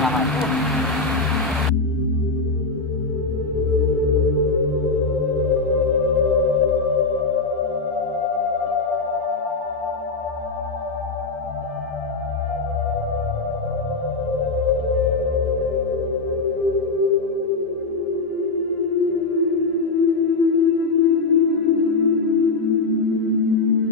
啊